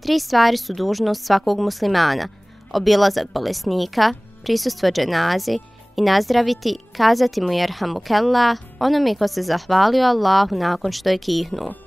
Tri stvari su dužnost svakog muslimana, obilazak bolesnika, prisustvo dženazi i nazdraviti, kazati mu jerhamu kella onome ko se zahvalio Allahu nakon što je kihnuo.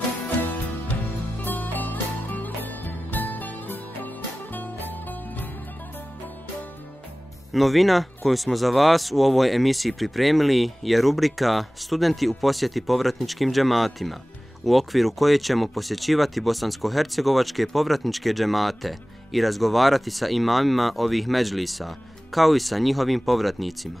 Novina koju smo za vas u ovoj emisiji pripremili je rubrika Studenti u posjeti povratničkim džematima, u okviru koje ćemo posjećivati bosansko-hercegovačke povratničke džemate i razgovarati sa imamima ovih međlisa, kao i sa njihovim povratnicima.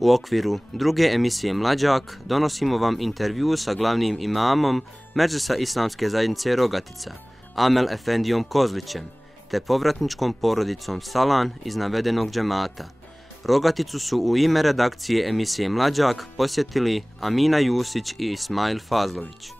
U okviru druge emisije Mlađak donosimo vam intervju sa glavnim imamom Međlisa Islamske zajednice Rogatica, Amel Efendijom Kozlićem, te povratničkom porodicom Salan iz navedenog džemata. Rogaticu su u ime redakcije emisije Mlađak posjetili Amina Jusić i Ismail Fazlović.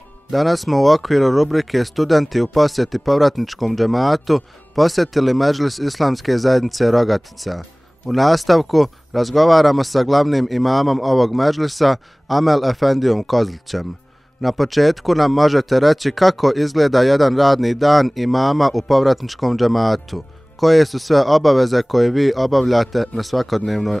Danas smo u okviru rubrike Studenti u posjeti povratničkom džematu posjetili Međlis Islamske zajednice Rogatica. U nastavku razgovaramo sa glavnim imamom ovog međlisa Amel Efendijom Kozlićem. Na početku nam možete reći kako izgleda jedan radni dan imama u povratničkom džamatu. Koje su sve obaveze koje vi obavljate na svakodnevnoj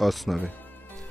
osnovi?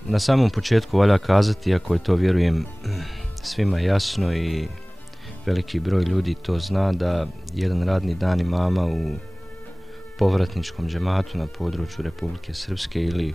Na samom početku valja kazati, ako je to vjerujem svima jasno i veliki broj ljudi to zna, da jedan radni dan imama u povratničkom džematu na području Republike Srpske ili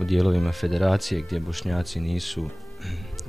u dijelovima federacije gdje bošnjaci nisu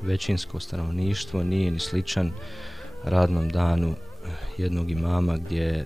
većinsko stanovništvo nije ni sličan radnom danu jednog imama gdje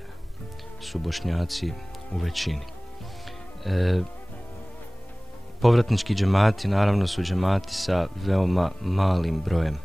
su bošnjaci u većini. E, povratnički džemati naravno su džemati sa veoma malim brojem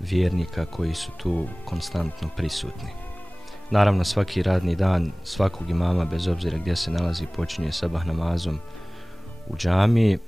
vjernika koji su tu konstantno prisutni. Naravno svaki radni dan svakog imama bez obzira gdje se nalazi počinje sabah namazom u džamiji.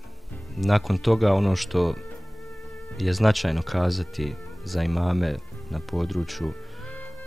Nakon toga ono što je značajno kazati za imame na području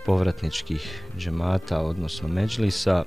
povratničkih džemata, odnosno međlisa,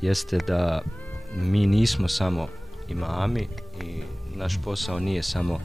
jeste da mi nismo samo imami i naš posao nije samo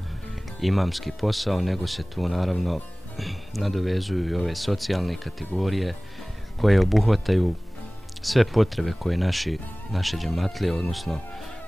imamski posao, nego se tu naravno nadovezuju i ove socijalne kategorije koje obuhvataju sve potrebe koje naši, naše džematlije, odnosno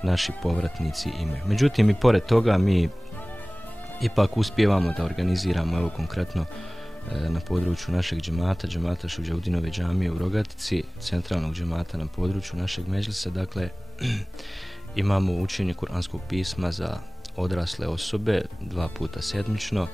naši povratnici imaju. Međutim, i pored toga mi ipak uspijevamo da organiziramo evo konkretno e, na području našeg džemata, džemata Šuđaudinove džamije u Rogatici, centralnog džemata na području našeg međlisa, dakle imamo učenje kuranskog pisma za odrasle osobe dva puta sedmično.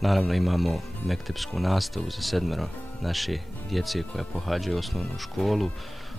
Naravno imamo mektepsku nastavu za sedmero naše djece koja pohađaju osnovnu školu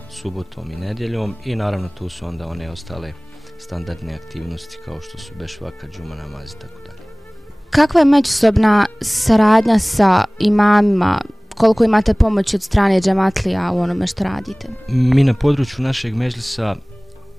subotom i nedjeljom i naravno tu su onda one ostale standardne aktivnosti kao što su bešvaka, džuma namaz i tako dalje. Kakva je međusobna saradnja sa imamima? Koliko imate pomoći od strane džematlija u onome što radite? Mi na području našeg međlisa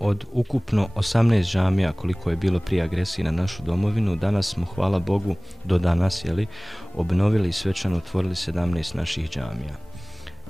od ukupno 18 džamija koliko je bilo prije agresije na našu domovinu, danas smo, hvala Bogu, do danas, jeli, obnovili i svečano otvorili 17 naših džamija.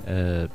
E,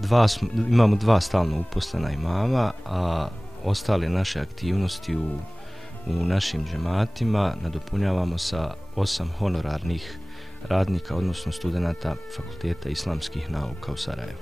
dva, imamo dva stalno uposlena imama, a ostale naše aktivnosti u u našim džematima nadopunjavamo sa osam honorarnih radnika, odnosno studenta Fakulteta islamskih nauka u Sarajevu.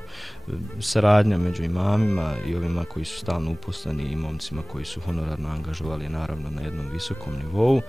Saradnja među imamima i ovima koji su stalno uposleni i momcima koji su honorarno angažovali naravno na jednom visokom nivou.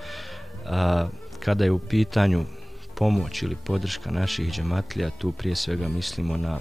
A, kada je u pitanju pomoć ili podrška naših džematlija, tu prije svega mislimo na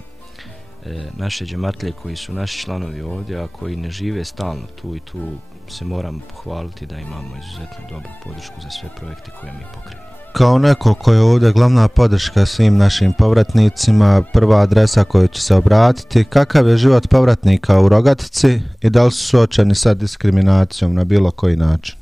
e, naše džematlije koji su naši članovi ovdje, a koji ne žive stalno tu i tu se moramo pohvaliti da imamo izuzetno dobru podršku za sve projekte koje mi pokrenemo. Kao neko koji je ovdje glavna podrška svim našim povratnicima, prva adresa koju će se obratiti, kakav je život povratnika u Rogatici i da li su suočeni sa diskriminacijom na bilo koji način?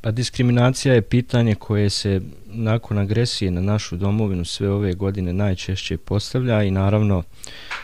Pa diskriminacija je pitanje koje se nakon agresije na našu domovinu sve ove godine najčešće postavlja i naravno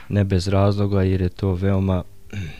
ne bez razloga jer je to veoma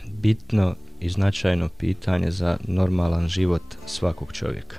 bitno i značajno pitanje za normalan život svakog čovjeka.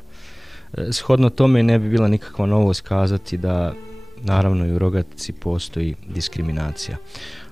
E, shodno tome ne bi bila nikakva novost kazati da naravno i u rogatici postoji diskriminacija.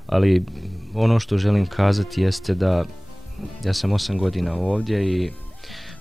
Ali ono što želim kazati jeste da ja sam 8 godina ovdje i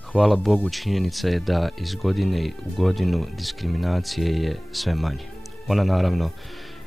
hvala Bogu činjenica je da iz godine u godinu diskriminacije je sve manje. Ona naravno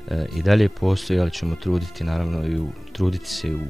e, i dalje postoji, ali ćemo truditi naravno i u, truditi se u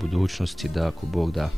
budućnosti da ako Bog da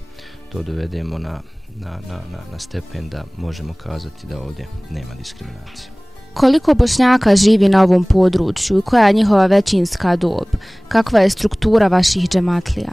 to dovedemo na, na, na, na, na stepen da možemo kazati da ovdje nema diskriminacije. Koliko bošnjaka živi na ovom području i koja je njihova većinska dob? Kakva je struktura vaših džematlija?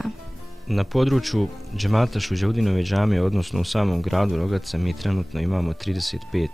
na području džemata Šuđaudinove džame, odnosno u samom gradu Rogaca, mi trenutno imamo 35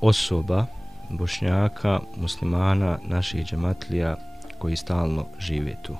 osoba, bošnjaka, muslimana, naših džematlija koji stalno žive tu.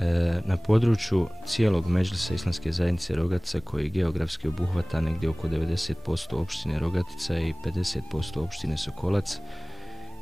E, na području cijelog Međlisa Islamske zajednice Rogatica koji geografski obuhvata negdje oko 90% opštine Rogatica i 50% opštine Sokolac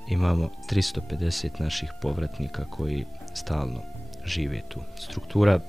imamo 350 naših povratnika koji stalno žive tu. Struktura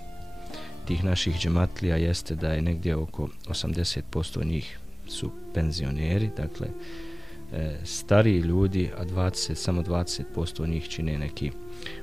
tih naših džematlija jeste da je negdje oko 80% njih su penzioneri, dakle e, stariji ljudi, a 20, samo 20% njih čine neki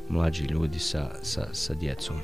mlađi ljudi sa, sa, sa djecom.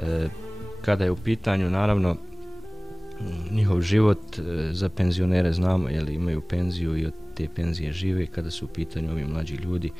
E, kada je u pitanju, naravno, njihov život e, za penzionere znamo, jel, imaju penziju i od te penzije žive, kada su u pitanju ovi mlađi ljudi,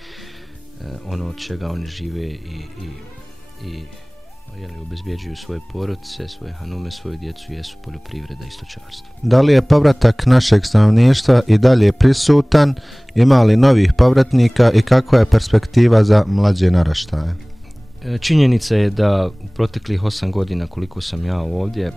e, ono od čega oni žive i, i, i jeli, obezbjeđuju svoje porodice, svoje hanume, svoju djecu, jesu poljoprivreda i stočarstvo. Da li je povratak našeg stanovništva i dalje prisutan? Ima li novih povratnika i kakva je perspektiva za mlađe naraštaje? E, činjenica je da u proteklih osam godina koliko sam ja ovdje,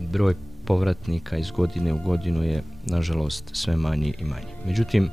broj povratnika iz godine u godinu je nažalost sve manji i manji. Međutim,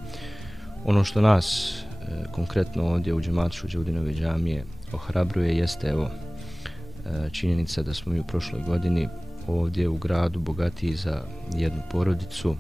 ono što nas e, konkretno ovdje u Džematšu Đudinove džamije ohrabruje jeste evo e, činjenica da smo mi u prošloj godini ovdje u gradu bogatiji za jednu porodicu,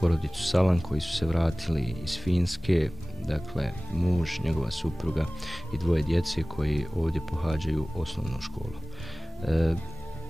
porodicu Salan koji su se vratili iz Finske, dakle muž, njegova supruga i dvoje djece koji ovdje pohađaju osnovnu školu. E,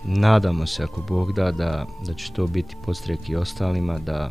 nadamo se ako Bog da, da da će to biti postrek i ostalima da,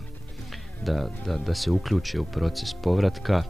da, da, da se uključe u proces povratka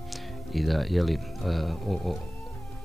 i da jeli, e, o, o,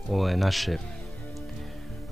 ove naše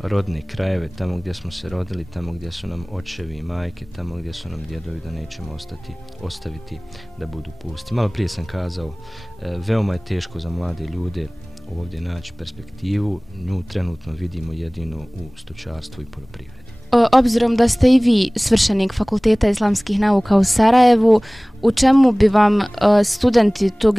rodne krajeve, tamo gdje smo se rodili, tamo gdje su nam očevi i majke, tamo gdje su nam djedovi, da nećemo ostati, ostaviti da budu pusti. Malo prije sam kazao, e, veoma je teško za mlade ljude ovdje naći perspektivu, nju trenutno vidimo jedino u stočarstvu i poljoprivredi. Obzirom da ste i vi svršenik Fakulteta islamskih nauka u Sarajevu, u čemu bi vam e, studenti tog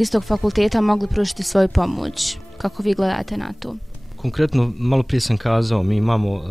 istog fakulteta mogli pružiti svoju pomoć? Kako vi gledate na to? Konkretno, malo prije sam kazao, mi imamo uh,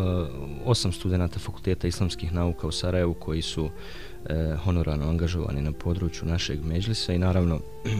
osam studenta Fakulteta islamskih nauka u Sarajevu koji su uh, honorarno angažovani na području našeg međlisa i naravno uh,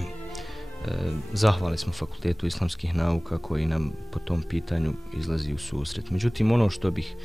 zahvali smo Fakultetu islamskih nauka koji nam po tom pitanju izlazi u susret. Međutim, ono što bih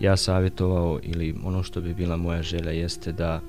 ja savjetovao ili ono što bi bila moja želja jeste da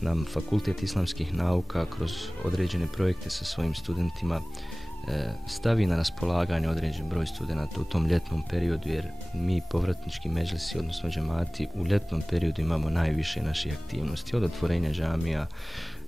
nam Fakultet islamskih nauka kroz određene projekte sa svojim studentima uh, E, stavi na raspolaganje određen broj studenta u tom ljetnom periodu, jer mi povratnički međlisi, odnosno džemati, u ljetnom periodu imamo najviše naših aktivnosti, od otvorenja džamija,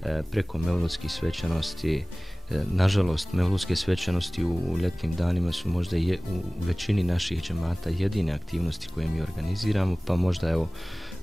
e, preko mevludskih svećanosti. E, nažalost, mevludske svećanosti u ljetnim danima su možda je, u većini naših džemata jedine aktivnosti koje mi organiziramo, pa možda evo,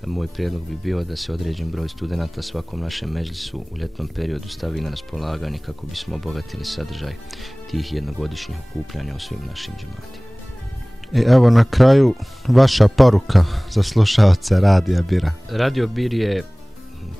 moj prijedlog bi bio da se određen broj studenta svakom našem međlisu u ljetnom periodu stavi na raspolaganje kako bismo obogatili sadržaj tih jednogodišnjih okupljanja u svim našim džematima. I evo na kraju vaša poruka za slušalce Radija Bira. Radio Bir je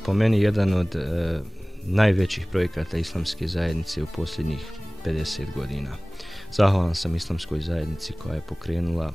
po meni jedan od e, najvećih projekata islamske zajednice u posljednjih 50 godina. Zahvalan sam islamskoj zajednici koja je pokrenula e,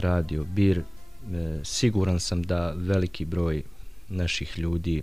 Radio Bir. E, siguran sam da veliki broj naših ljudi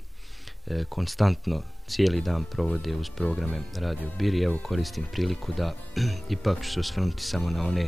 e, konstantno cijeli dan provode uz programe Radio Biri. Evo koristim priliku da ipak ću se osvrnuti samo na one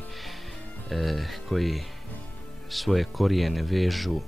e, koji svoje korijene vežu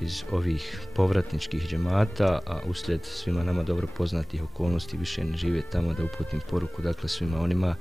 iz ovih povratničkih džemata, a uslijed svima nama dobro poznatih okolnosti više ne žive tamo da uputim poruku, dakle svima onima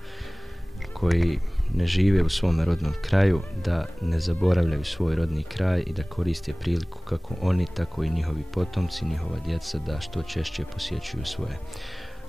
koji ne žive u svom rodnom kraju, da ne zaboravljaju svoj rodni kraj i da koriste priliku kako oni, tako i njihovi potomci, njihova djeca, da što češće posjećuju svoje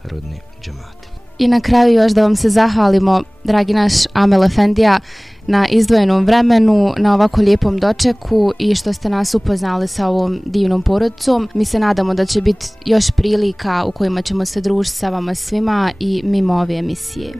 rodne džemate. I na kraju još da vam se zahvalimo, dragi naš Amel Efendija, na izdvojenom vremenu, na ovako lijepom dočeku i što ste nas upoznali sa ovom divnom porodcom. Mi se nadamo da će biti još prilika u kojima ćemo se družiti sa vama svima i mimo ove emisije.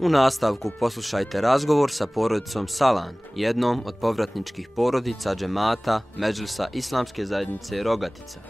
U nastavku poslušajte razgovor sa porodicom Salan, jednom od povratničkih porodica džemata Međlisa Islamske zajednice Rogatica.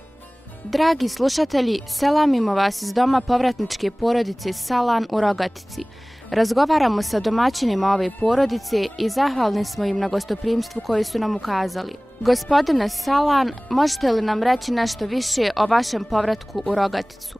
Dragi slušatelji, selamimo vas iz doma povratničke porodice Salan u Rogatici. Razgovaramo sa domaćinima ove porodice i zahvalni smo im na gostoprimstvu koje su nam ukazali. Gospodine Salan, možete li nam reći nešto više o vašem povratku u Rogaticu?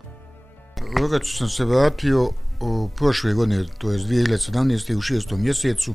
U Rogaticu sam se vratio prošle godine, to je 2017. u šestom mjesecu,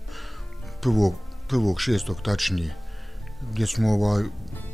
prvog, prvog šestog tačnije, gdje smo ovaj,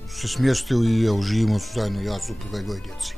se smjestili i evo, živimo zajedno ja, supruga i dvoje djeci.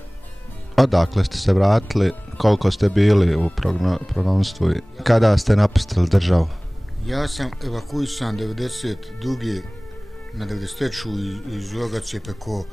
Odakle ste se vratili, koliko ste bili u progonstvu i kada ste napustili državu? Ja sam evakuisan 92 na 93. iz Rogacije preko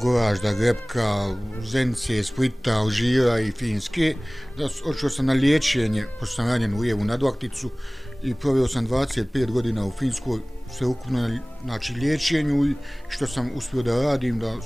Goražda, Grepka, Zence, Splita, Alžira i Finske. Da, odšao sam na liječenje, pošto sam ranjen u Jevu nadvakticu i provio sam 25 godina u Finskoj, sve ukupno na znači, liječenju i što sam uspio da radim, da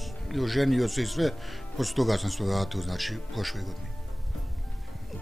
oženio se i sve, posle toga sam se vratio, znači, prošle godine.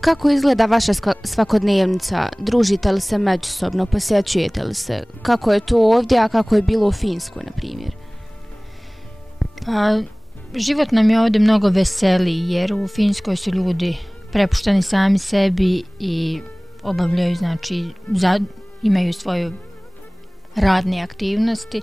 Kako izgleda vaša svakodnevnica? Družite li se međusobno? Posjećujete li se? Kako je to ovdje, a kako je bilo u Finskoj, na primjer? Pa, život nam je ovdje mnogo veseli, jer u Finskoj su ljudi prepušteni sami sebi i obavljaju, znači, za, imaju svoju radne aktivnosti,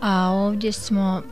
a ovdje smo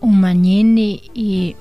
u manjini i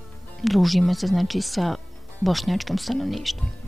družimo se, znači, sa bošnjačkom stanovništvom.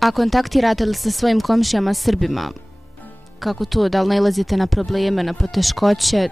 A kontaktirate li sa svojim komšijama Srbima? Kako to, da li nalazite na probleme, na poteškoće?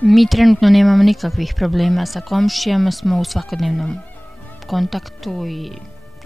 Mi trenutno nemamo nikakvih problema sa komšijama, smo u svakodnevnom kontaktu i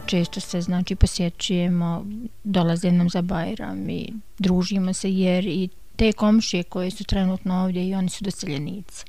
često se znači posjećujemo, dolaze nam za Bajram i družimo se jer i te komšije koje su trenutno ovdje i oni su doseljenici.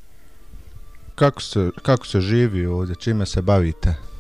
Kako se, kako se živi ovdje, čime se bavite?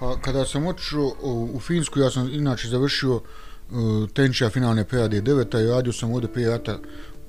Pa kada sam otišao u Finsku, ja sam inače završio uh, tenčija finalne PAD 9. i radio sam ovdje prije rata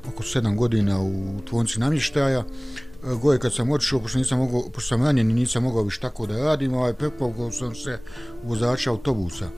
oko 7 godina u tvonci namještaja. E, uh, Goje kad sam otišao, pošto, nisam mogao, pošto sam ranjen i nisam mogao više tako da radim, ovaj, prepovukao sam se vozača autobusa.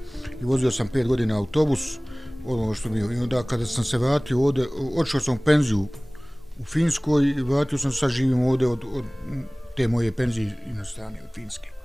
I vozio sam 5 godina autobus, ono što bio. I onda kada sam se vratio ovdje, otišao sam u penziju u Finskoj i vratio sam se, sad živim ovdje od, od te moje penzije inostrane na od Finske.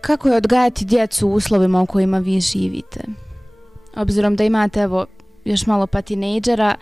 Kako je odgajati djecu u uslovima u kojima vi živite? Obzirom da imate evo još malo patinejdžera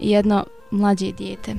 i jedno mlađe dijete.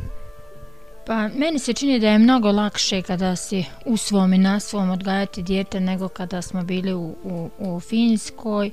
Pa meni se čini da je mnogo lakše kada si u svom i na svom odgajati dijete nego kada smo bili u, u, u Finskoj.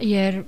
Jer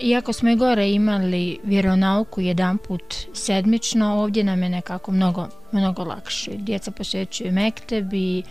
iako smo i gore imali vjeronauku jedan put sedmično, ovdje nam je nekako mnogo, mnogo lakše. Djeca posjećuju mekteb i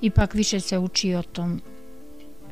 ipak više se uči o tom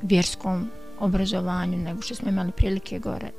vjerskom obrazovanju nego što smo imali prilike gore.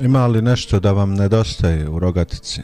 Ima li nešto da vam nedostaje u rogatici?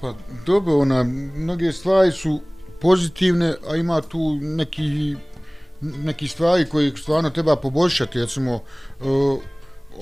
Pa dobro, ona, mnoge stvari su pozitivne, a ima tu neki, neki stvari koje stvarno treba poboljšati, recimo, uh,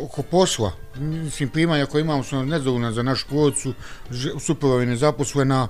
oko posla, mislim, primanja koje imamo su nezadovoljna za našu porodcu, suprova je nezaposlena,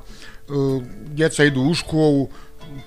uh, djeca idu u školu,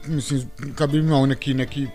mislim, kad bi imao neki, neki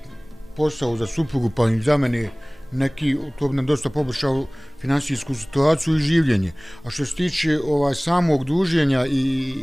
posao za suprugu, pa i za mene neki, to bi nam dosta poboljšao finansijsku situaciju i življenje. A što se tiče ovaj, samog druženja i,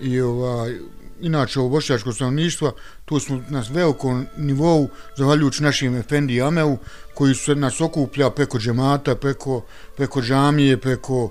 i ovaj, inače ovo bošnjačko stanovništva, tu smo na velikom nivou, zahvaljujući našim Efendi Ameu, koji su nas okuplja preko džemata, preko, preko džamije, preko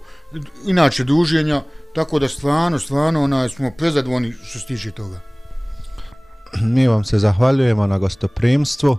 inače druženja, tako da stvarno, stvarno onaj, smo prezadvoni što se tiče toga mi vam se zahvaljujemo na gostoprimstvu,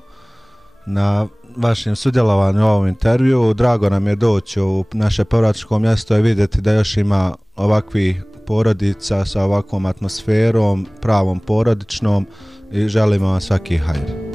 na vašem sudjelovanju u ovom intervju. Drago nam je doći u naše povratničko mjesto i vidjeti da još ima ovakvi porodica sa ovakvom atmosferom, pravom porodičnom i želimo vam svaki hajr.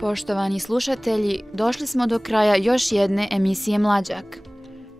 Poštovani slušatelji, došli smo do kraja još jedne emisije Mlađak.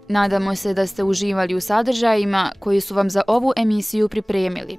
Nadamo se da ste uživali u sadržajima koji su vam za ovu emisiju pripremili.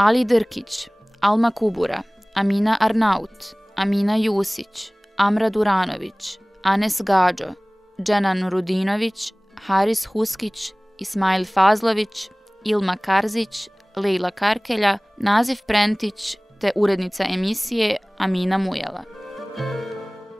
Ali Drkić, Alma Kubura, Amina Arnaut, Amina Jusić, Amra Duranović, Anes Gađo, Dženan Rudinović, Haris Huskić, Ismail Fazlović, Ilma Karzić, Lejla Karkelja, Nazif Prentić te urednica emisije Amina Mujela.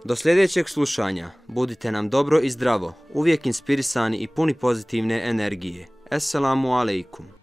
Do sljedećeg slušanja budite nam dobro i zdravo, uvijek inspirisani i puni pozitivne energije. Assalamu alaikum.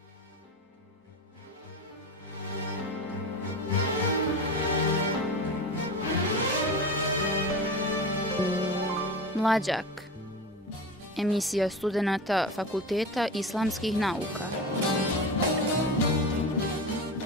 Mlađak. Emisija studenta Fakulteta islamskih nauka.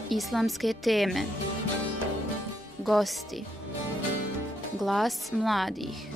Islamske teme. Gosti. Glas mladih.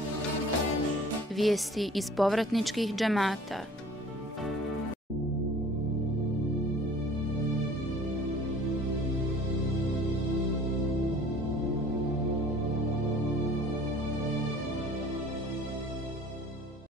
Vijesti iz povratničkih džemata.